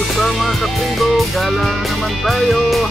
Kumusta mga katribo? Gala na naman tayo.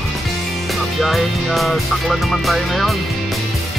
Sa biyaheng uh, sakla naman tayo ngayon.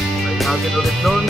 Tayo natin ulit doon.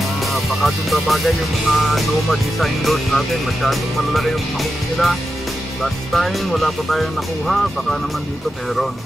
Uh, baka doon babagay yung mga nomad design doors natin. Masyadong malalaki yung sahog nila. Last time wala pa tayong nakuha. Baka naman dito meron.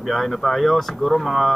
Biyahe na tayo. Siguro mga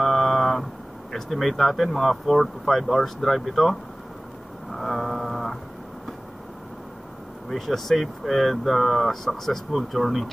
estimate natin mga 4 to 5 hours drive ito. Uh, wish a safe and uh, successful journey.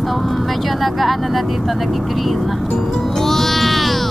So medyo nagaano na dito nag-green. Wow!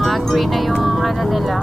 Mga green na yung ano nila.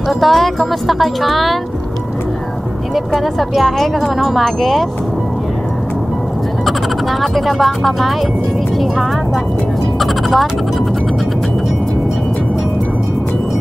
Totoy, kumusta ka dyan? Inip ka na sa biyahe kasama na humagis? Nangatin na ba ang kamay? Itchy hand? What?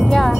Yeah.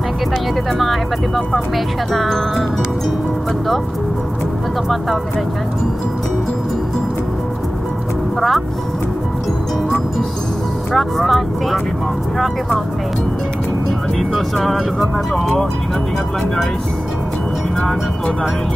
Nakikita nyo dito mga iba't ibang formation ng bundok. Bundok ang tawag nila dyan. Rocks? Rocks Mountain. Rocky Mountain. Rocky Mountain. Dito sa lugar na to, ingat-ingat lang guys. Pinaanan to dahil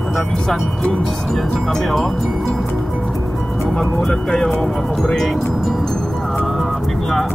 madaming sand dunes dyan sa tabi oh. Kung magulat kayo, mapobrake, uh, bigla,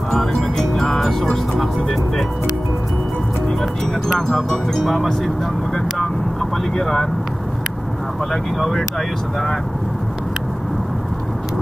maaaring maging uh, source ng aksidente. Ingat-ingat lang habang nagmamasid ng magandang kapaligiran, uh, palaging aware tayo sa daan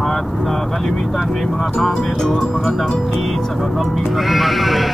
at uh, kalimitan may mga camel or mga donkey sa kambing na tumatawid.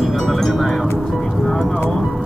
Ingat talaga tayo. Sige na na oh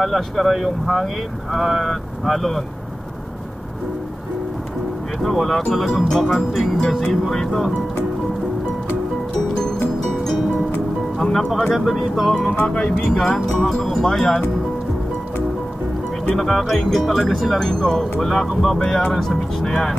Alaskara yung hangin at alon. Ito, wala talagang bakanting gazebo rito. Ang napakaganda dito, mga kaibigan, mga kababayan, medyo nakakaingit talaga sila rito. Wala kang babayaran sa beach na yan.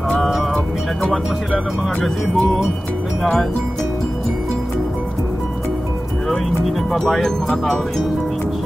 Uh, pinagawan pa sila ng mga gazebo, ganyan. Hindi nagbabayad mga tao rito sa beach.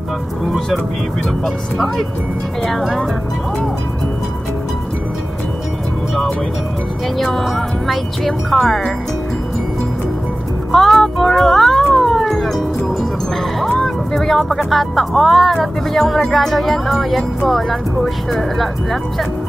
Ng cruiser BB ng box type. Kaya nga. Lulaway na naman. Yan yung my dream car. Oh! Cruiser naman. Bibigyan ko pagkakataon at bibigyan ko regalo yan. Oh, yan po, Land Cruiser. Land, Land,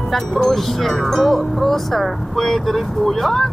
Land Cruiser. Cru, cruiser. Pwede rin po yan.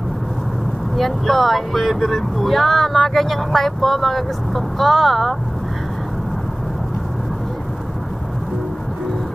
Yan po. Yan po pwede rin po yan. Yan, mga ganyang type po, mga gusto ko.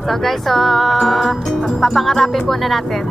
So guys, so papangarapin po na natin.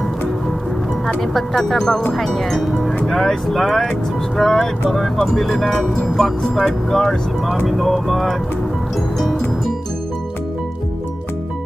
Natin pagtatrabahuhan yan. Guys, like, subscribe para may pambili ng box type car si Mami Nomad.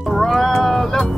Alright, left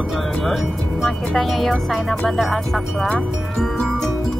Ano tayo? Makita nyo yung sign ng Bandar Al-Sakla.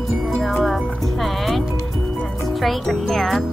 And then left turn. And straight ahead.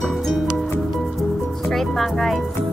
Straight lang guys.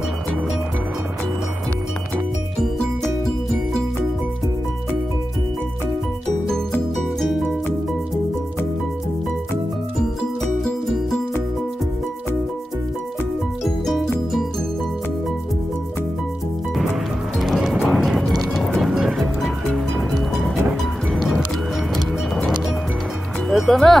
Ito na.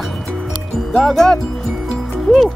Dagat. Woo!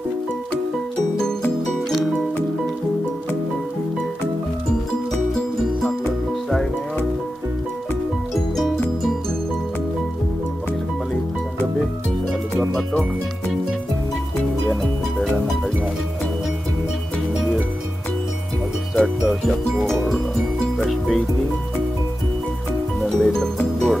Mag-start daw siya for uh, fresh bathing. And then later pang tour.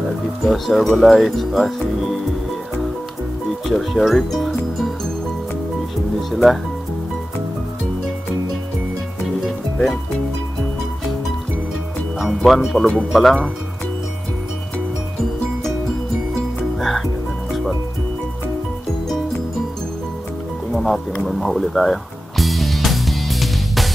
Nandito si Herbalife saka si Teacher Sheriff. Fishing din sila. Yung tent. Ang buwan, palubog pa lang. Ah, ganda ng spot. Tingnan natin kung may mahuli tayo.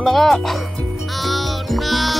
Na nga. Oh,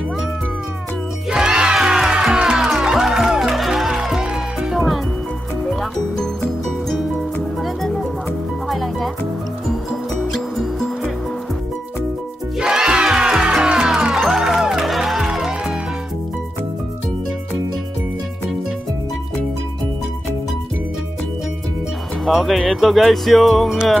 Okay, ito guys yung uh,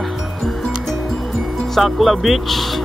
Sakla Beach.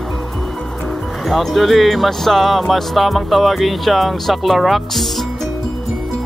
Actually, mas ah, mas tamang tawagin siyang Sakla Rocks.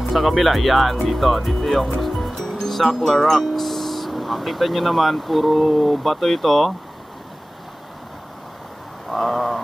Sa kabila, yan dito, dito yung Sakla Rocks. Makita nyo naman, puro bato ito. Ah,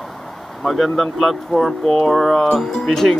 magandang platform for ah, fishing.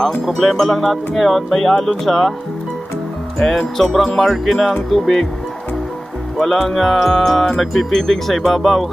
Ang problema lang natin ngayon, may alon siya. And sobrang marky ng tubig. Walang uh, nagpipiding sa ibabaw.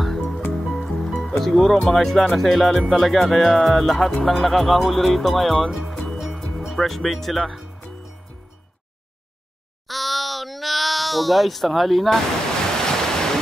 So siguro mga isda nasa ilalim talaga kaya lahat ng nakakahuli rito ngayon fresh bait sila. Oh no! So guys, tanghali na.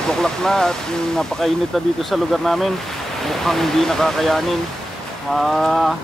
8 o'clock na at napakainit na dito sa lugar namin. Mukhang hindi nakakayanin. Ah,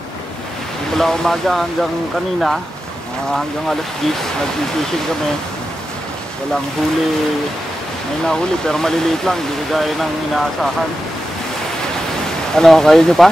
mula umaga hanggang kanina Ah, hanggang alas 10 nag-fishing kami. Walang huli. May nahuli pero maliliit lang hindi gaya ng inaasahan. Ano kaya nyo pa?